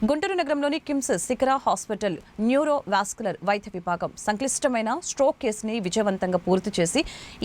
గుంటూరు నగరంలోని KIMS Shikhara hospital neuro vascular వైద్య విభాగం సంక్లిష్టమైన స్ట్రోక్ కేసుని విజయవంతంగా పూర్తి చేసి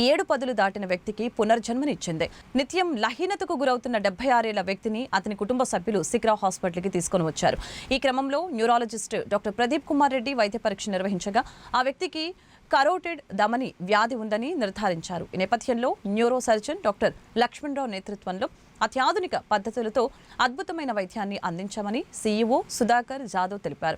ఏడు పదులు దాటిన వ్యక్తికి పునర్జన్మనిచ్చింది. నిత్యం లహీనతకు గురవుతున్న డెబ్బై ఆరేళ్ళ వ్యక్తిని అతని కుటుంబ సభ్యులు శిఖరా హాస్పిటల్కి తీసుకొని వచ్చారు. ఈ క్రమంలో న్యూరాలజిస్ట్ డాక్టర్ ప్రదీప్ కుమార్ రెడ్డి వైద్య పరీక్ష నిర్వహించగా ఆ వ్యక్తికి కరోటెడ్ దమని వ్యాధి ఉందని నిర్ధారించారు. ఈ నేపథ్యంలో న్యూరో సర్జన్ డాక్టర్ లక్ష్మణరావు నేతృత్వంలో అత్యాధునిక పద్ధతులతో అద్భుతమైన వైద్యాన్ని అందించామని సీఈఓ సుధాకర్ జాదవ్ తెలిపారు.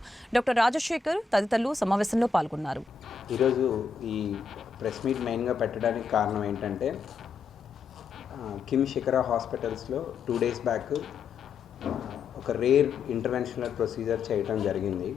డాక్టర్ రాజశేఖర్ తదితరులు సమావేశంలో పాల్గొన్నారు. ఈరోజు ఈ ప్రెస్ మీట్ మెయిన్గా పెట్టడానికి కారణం ఏంటంటే కిమ్ శిఖరా హాస్పిటల్స్లో టూ డేస్ బ్యాక్ ఒక రేర్ ఇంటర్వెన్షనల్ ప్రొసీజర్ చేయటం జరిగింది.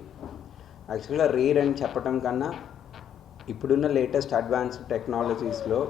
యాక్చువల్గా రేర్ అని చెప్పటం కన్నా ఇప్పుడున్న లేటెస్ట్ అడ్వాన్స్డ్ టెక్నాలజీస్లో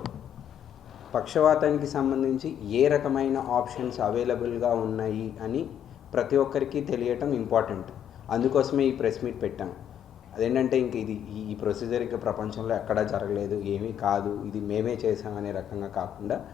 పక్షవాతానికి సంబంధించి ఏ రకమైన ఆప్షన్స్ అవైలబుల్గా ఉన్నాయి అని ప్రతి ఒక్కరికి తెలియటం ఇంపార్టెంట్. అందుకోసమే ఈ ప్రెస్ మీట్ పెట్టాం. అదేంటంటే ఇంక ఇది ఈ- ప్రొసీజర్ ఇక ప్రపంచంలో ఎక్కడా జరగలేదు ఏమీ కాదు ఇది మేమే చేసామనే రకంగా కాకుండా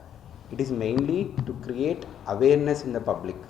it is mainly to create awareness in the public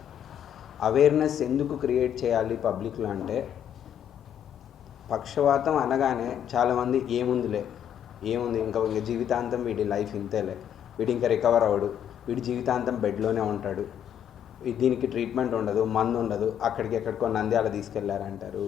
awareness ఎందుకు క్రియేట్ చేయాలి పబ్లిక్లో అంటే పక్షవాతం అనగానే చాలామంది ఏముందిలే ఏముంది? ఇంకా జీవితాంతం వీడి లైఫ్ ఇంతేలే. వీడు ఇంకా రికవర్ అవ్వడు. వీడి జీవితాంతం బెడ్లోనే ఉంటాడు. దీనికి ట్రీట్మెంట్ ఉండదు మందు ఉండదు. అక్కడికి ఎక్కడికో నంద్యాల తీసుకెళ్ళారంటారు.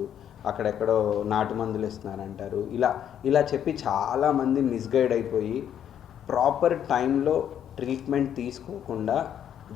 అక్కడెక్కడో నాటు మందులు ఇస్తున్నారంటారు. ఇలా ఇలా చెప్పి చాలామంది మిస్గైడ్ అయిపోయి ప్రాపర్ టైంలో ట్రీట్మెంట్ తీసుకోకుండా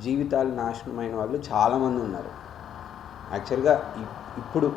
జీవితాలు నాశనమైన వాళ్ళు చాలామంది ఉన్నారు. యాక్చువల్గా ఇప్పుడు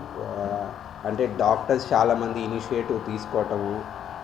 అంటే డాక్టర్స్ చాలామంది ఇనిషియేటివ్ తీసుకోవటము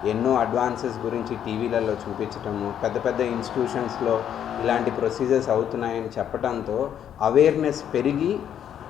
ఎన్నో అడ్వాన్సెస్ గురించి టీవీలలో చూపించటము పెద్ద పెద్ద ఇన్స్టిట్యూషన్స్లో ఇలాంటి ప్రొసీజర్స్ అవుతున్నాయని చెప్పడంతో అవేర్నెస్ పెరిగి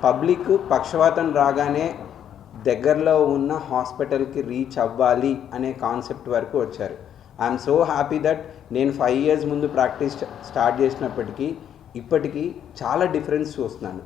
పబ్లిక్ పక్షవాతం రాగానే దగ్గరలో ఉన్న హాస్పిటల్కి రీచ్ అవ్వాలి అనే కాన్సెప్ట్ వరకు వచ్చారు. ఐఎమ్ సో హ్యాపీ దట్ నేను ఫైవ్ ఇయర్స్ ముందు ప్రాక్టీస్ స్టార్ట్ చేసినప్పటికీ ఇప్పటికీ చాలా డిఫరెన్స్ చూస్తున్నాను.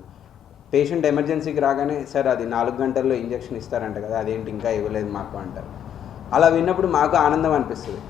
పేషెంట్ ఎమర్జెన్సీకి రాగానే సార్ అది నాలుగు గంటల్లో ఇంజెక్షన్ ఇస్తారంట కదా అదేంటి ఇంకా ఇవ్వలేదు మాకు అంటారు. అలా విన్నప్పుడు మాకు ఆనందం అనిపిస్తుంది.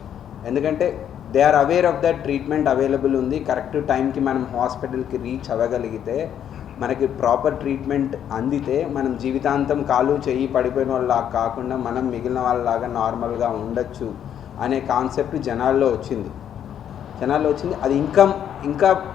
ఎందుకంటే they are aware of that treatment available ఉంది. కరెక్ట్ టైంకి మనం హాస్పిటల్కి రీచ్ అవ్వగలిగితే మనకి ప్రాపర్ ట్రీట్మెంట్ అందితే మనం జీవితాంతం కాలు చెయ్యి పడిపోయిన వాళ్ళలాగా కాకుండా మనం మిగిలిన వాళ్ళలాగా నార్మల్గా ఉండొచ్చు అనే కాన్సెప్ట్ జనాల్లో వచ్చింది. జనాల్లో వచ్చింది. అది ఇంకా ఇంకా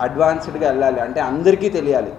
అడ్వాన్స్డ్గా వెళ్ళాలి. అంటే అందరికీ తెలియాలి.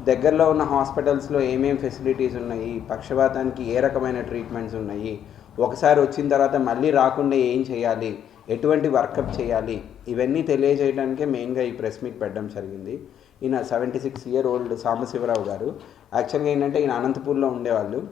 దగ్గరలో ఉన్న హాస్పిటల్స్లో ఏమేమి ఫెసిలిటీస్ ఉన్నాయి? పక్షపాతానికి ఏ రకమైన ట్రీట్మెంట్స్ ఉన్నాయి? ఒకసారి వచ్చిన తర్వాత మళ్ళీ రాకుండా ఏం చేయాలి? ఎటువంటి వర్కప్ చేయాలి? ఇవన్నీ తెలియజేయడానికే మెయిన్గా ఈ ప్రెస్ మీట్ పెట్టడం జరిగింది. ఈయన seventy six year old Sambasivarao గారు. యాక్చువల్గా ఏంటంటే ఈయన అనంతపూర్లో ఉండేవాళ్ళు.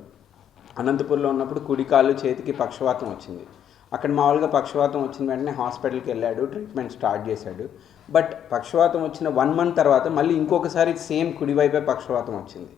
అనంతపూర్లో ఉన్నప్పుడు కుడికాలు చేతికి పక్షవాతం వచ్చింది. అక్కడ మామూలుగా పక్షవాతం వచ్చిన వెంటనే హాస్పిటల్కి వెళ్ళాడు ట్రీట్మెంట్ స్టార్ట్ చేశాడు. బట్ పక్షవాతం వచ్చిన వన్ మంత్ తర్వాత మళ్ళీ ఇంకొకసారి సేమ్ కుడివైపే పక్షవాతం వచ్చింది.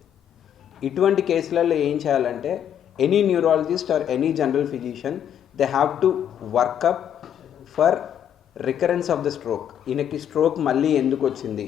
ఇటువంటి కేసులలో ఏం చేయాలంటే any neurologist or any general physician they have to workup for recurrence of the stroke ఈయనకి స్ట్రోక్ మళ్ళీ ఎందుకు వచ్చింది?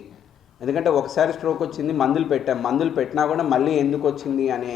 ఎందుకంటే ఒకసారి స్ట్రోక్ వచ్చింది మందులు పెట్టాం. మందులు పెట్టినా కూడా మళ్ళీ ఎందుకు వచ్చింది అనే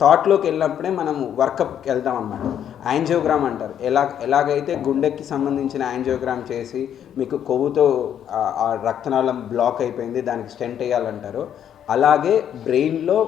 థాట్లోకి వెళ్ళినప్పుడే మనం వర్కప్కి వెళ్తాం అనమాట యాంజియోగ్రామ్ అంటారు. ఎలా ఎలాగైతే గుండెకి సంబంధించిన యాంజియోగ్రామ్ చేసి మీకు కొవ్వుతో ఆ- రక్తనాళం బ్లాక్ అయిపోయింది దానికి స్టెంట్ వేయాలంటారు అలాగే బ్రెయిన్లో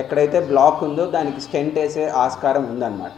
ఎక్కడైతే బ్లాక్ ఉందో దానికి స్టెంట్ వేసే ఆస్కారం ఉందన్నమాట.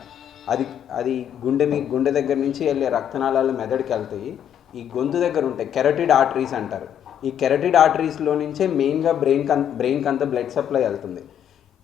అది అది గుండె మీ గుండె దగ్గర నుంచి వెళ్ళే రక్తనాళాలు మెదడుకి వెళ్తాయి. ఈ గొంతు దగ్గర ఉంటాయి కెరటిడ్ ఆర్టరీస్ అంటారు. ఈ కెరటిడ్ ఆర్టరీస్లో నుంచే మెయిన్గా బ్రెయిన్కి అంత బ్రెయిన్కి అంత బ్లడ్ సప్లై వెళ్తుంది.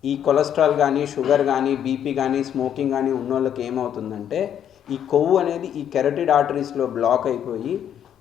ఈ కొలెస్ట్రాల్ కానీ షుగర్ కానీ బీపీ కానీ స్మోకింగ్ కానీ ఉన్నోళ్ళకి ఏమవుతుందంటే ఈ కొవ్వు అనేది ఈ కెరటిడ్ ఆర్టరీస్లో బ్లాక్ అయిపోయి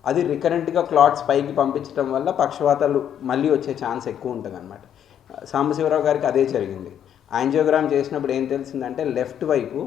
అది రికరెంట్గా క్లాట్స్ పైకి పంపించడం వల్ల పక్షవాతాలు మళ్ళీ వచ్చే ఛాన్స్ ఎక్కువ ఉంటుంది అనమాట సాంబశివరావు గారికి అదే జరిగింది. యాంజియోగ్రామ్ చేసినప్పుడు ఏం తెలిసిందంటే లెఫ్ట్ వైపు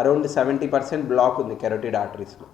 అరౌండ్ సెవెంటీ పర్సెంట్ బ్లాక్ ఉంది కెరటిడ్ ఆర్టరీస్లో.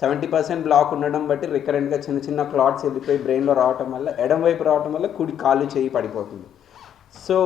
సెవెంటీ పర్సెంట్ బ్లాక్ ఉండడం బట్టి రికరెంట్గా చిన్న చిన్న క్లాట్స్ వెళ్ళిపోయి బ్రెయిన్లో రావటం వల్ల ఎడం వైపు రావటం వల్ల కుడి కాలు చేయి పడిపోతుంది. సో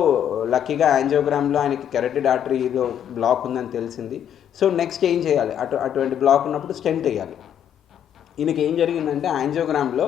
లక్కీగా యాంజియోగ్రామ్లో ఆయనకి కెరటిడ్ ఆర్టరీలో బ్లాక్ ఉందని తెలిసింది. సో నెక్స్ట్ ఏం చేయాలి? అటు అటువంటి బ్లాక్ ఉన్నప్పుడు స్టెంట్ వేయాలి. ఈయనకి ఏం జరిగిందంటే యాంజియోగ్రామ్లో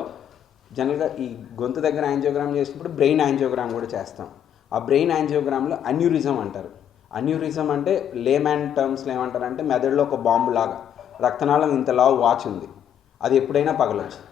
జనరల్గా ఈ గొంతు దగ్గర యాంజియోగ్రామ్ చేసినప్పుడు బ్రెయిన్ యాంజియోగ్రామ్ కూడా చేస్తాం. ఆ బ్రెయిన్ యాంజియోగ్రామ్లో అన్యూరిజం అంటారు. అన్యూరిజం అంటే లేమ్యాన్ టర్మ్స్లో ఏమంటారంటే మెదడులో ఒక బాంబు లాగా రక్తనాళం ఇంతలా వాచ్ ఉంది. అది ఎప్పుడైనా పగలొచ్చు.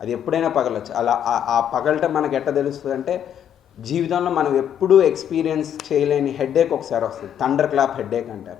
అది ఎప్పుడైనా పగలొచ్చు. అలా ఆ- పగలట మనకు ఎట్ట తెలుస్తుంది అంటే జీవితంలో మనం ఎప్పుడూ ఎక్స్పీరియన్స్ చేయలేని హెడేక్ ఒకసారి వస్తుంది. థండర్ క్లాప్ హెడేక్ అంటారు.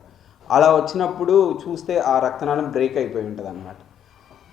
అలా వచ్చినప్పుడు చూస్తే ఆ రక్తనాళం బ్రేక్ అయిపోయి ఉంటుంది అనమాట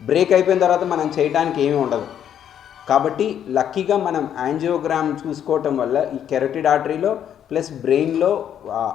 బ్రేక్ అయిపోయిన తర్వాత మనం చేయడానికి ఏమీ ఉండదు. కాబట్టి లక్కీగా మనం యాంజియోగ్రామ్ చూసుకోవటం వల్ల ఈ కెరటిడ్ ఆర్టరీలో ప్లస్ బ్రెయిన్లో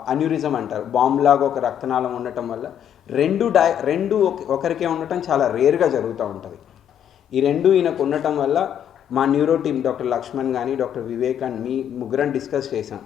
అన్యూరిజం అంటారు. బాంబ్ లాగా ఒక రక్తనాళం ఉండటం వల్ల రెండు డై రెండు ఒక- ఒకరికే ఉండటం చాలా రేర్గా జరుగుతూ ఉంటుంది. ఈ రెండు ఈయనకు ఉండటం వల్ల మా న్యూరో టీమ్ డాక్టర్ లక్ష్మణ్ కానీ డాక్టర్ వివేక్ అండ్ మీ ముగ్గురం డిస్కస్ చేసాం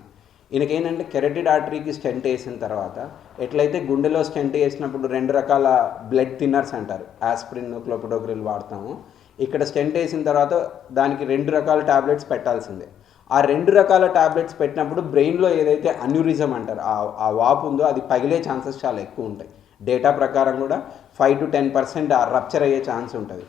ఈయనకేంటంటే కెరటిడ్ ఆర్టరీకి స్టెంట్ వేసిన తర్వాత ఎట్లయితే గుండెలో స్టెంట్ వేసినప్పుడు రెండు రకాల బ్లడ్ థిన్నర్స్ అంటారు. ఆస్ప్రిన్ క్లోపిడోగ్రిల్ వాడతాము. ఇక్కడ స్టెంట్ వేసిన తర్వాత దానికి రెండు రకాల టాబ్లెట్స్ పెట్టాల్సిందే. ఆ రెండు రకాల టాబ్లెట్స్ పెట్టినప్పుడు బ్రెయిన్లో ఏదైతే అన్యూరిజం అంటారు ఆ- ఆ వాపు ఉందో అది పగిలే ఛాన్సెస్ చాలా ఎక్కువ ఉంటాయి. డేటా ప్రకారం కూడా ఫైవ్ టు టెన్ పర్సెంట్ ఆ రప్చర్ అయ్యే ఛాన్స్ ఉంటుంది.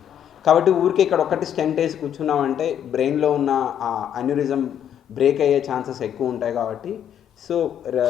కాబట్టి ఊరికి ఇక్కడ ఒకటి స్టెంట్ వేసి కూర్చున్నామంటే బ్రెయిన్లో ఉన్న ఆ అన్యూరిజం బ్రేక్ అయ్యే ఛాన్సెస్ ఎక్కువ ఉంటాయి కాబట్టి సో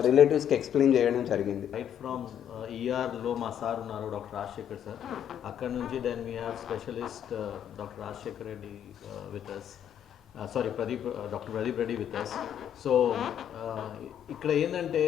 రిలేటివ్స్కి ఎక్స్ప్లెయిన్ చేయడం జరిగింది. రైట్ ఫ్రమ్ ఈఆర్లో మా సార్ ఉన్నారు డాక్టర్ రాజశేఖర్ సార్. అక్కడ నుంచి then we have specialist doctor Rajasekhar Reddy with us sorry Pradeep uh, doctor Pradeep Reddy with us so ఇక్కడ ఏంటంటే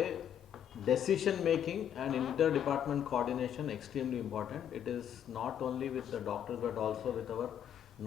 decision making and inter department coordination extremely important it is not only with the doctors but also with our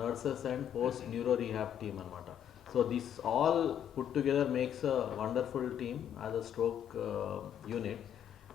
nurses and post neuro rehab team అనమాట So this all put together makes a wonderful team as a stroke uh, unit.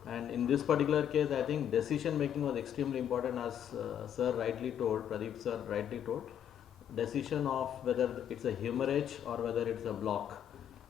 And in this particular case, I think decision making was extremely important as uh, Sir rightly told, Pradeep Sir rightly told. Decision of whether it's a hemorrhage or whether it's a block.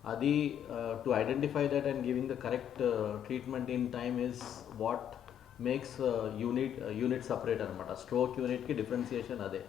Adi, uh, to identify that and giving the correct uh, treatment in time is what makes unit unit separate. Stroke unit ki differentiation ade.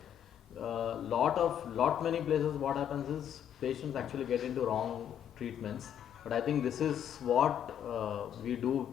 Uh, lot of lot many places what happens is patients actually get into wrong treatments. But I think this is what uh, we do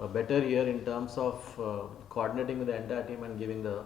uh, better here in terms of uh, coordinating with the entire team and giving the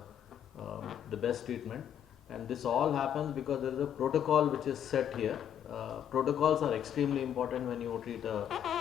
um, the best treatment. And this all happens because there is a protocol which is set here. Uh, protocols are extremely important when you treat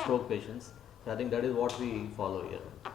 stroke patients. So I think that is what we follow here.